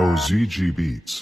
OZG Beats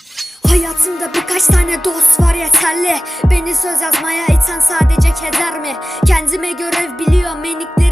Hayatımda birkaç tane dost var yeterli Beni söz yazmaya iten sadece keder mi? Kendime görev biliyorum enikleri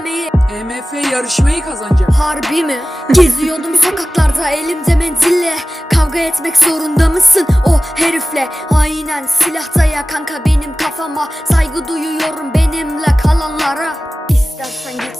temizlemeyi EMF yarışmayı kazanacak. Harbi mi? Geziyordum sokaklarda elimde menzille. Kavga etmek zorunda mısın o herifle? Aynen silahta ya kanka benim kafama. Saygı duyuyorum benimle kalanlara. İstersen git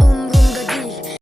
umrumda değil.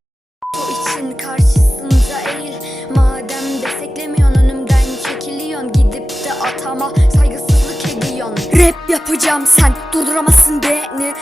O için karşısında eğil. Madem desteklemiyorsun önümden çekiliyorsun. Gidip de atama saygısızlık ediyorsun. Rap yapacağım sen durduramazsın beni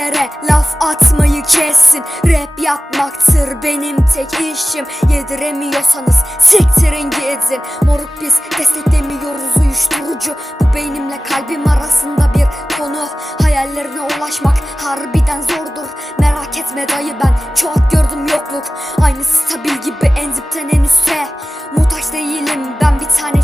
Rapçilere laf atmayı kessin. Rap yapmaktır benim tek işim. Yediremiyorsanız siktirin gidin. Moruk biz desteklemiyoruz uyuşturucu. Bu beynimle kalbim arasında bir konu. Hayallerine ulaşmak harbiden zordur. Merak etme dayı ben çok gördüm yokluk. Aynı stabil gibi en dipten en üste. Muhtaç değilim ben bir tane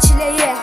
çileye.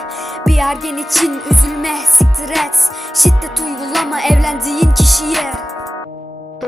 Bir ergen için üzülme siktir et. Şiddet uygulama evlendiğin kişiye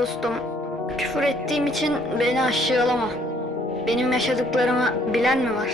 Dostum. Küfür ettiğim için beni aşağılama. Benim yaşadıklarımı bilen mi var?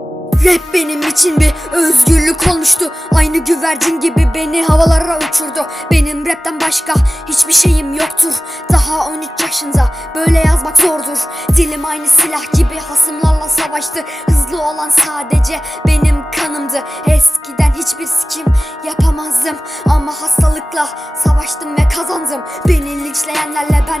Rap benim için bir özgürlük olmuştu. Aynı güvercin gibi beni havalara uçurdu. Benim rapten başka hiçbir şeyim yoktur. Daha 13 yaşında böyle yazmak zordur. Dilim aynı silah gibi hasımlarla savaştı. Hızlı olan sadece benim kanımdı. Eskiden hiçbir sikim yapamazdım. Ama hastalıkla savaştım ve kazandım. Beni linçleyenlerle ben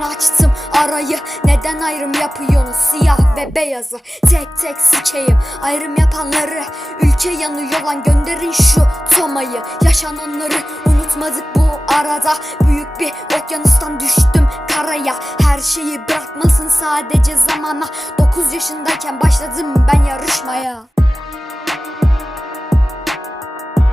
açtım arayı. Neden ayrım yapıyorsunuz? Siyah ve beyazı. Tek tek sikeyim. Ayrım yapanları Ülke yanıyor lan gönderin şu tomayı. Yaşananları unutmadık bu arada. Büyük bir okyanustan düştüm karaya. Her şeyi bırakmasın sadece zamana. 9 yaşındayken başladım ben yarışmaya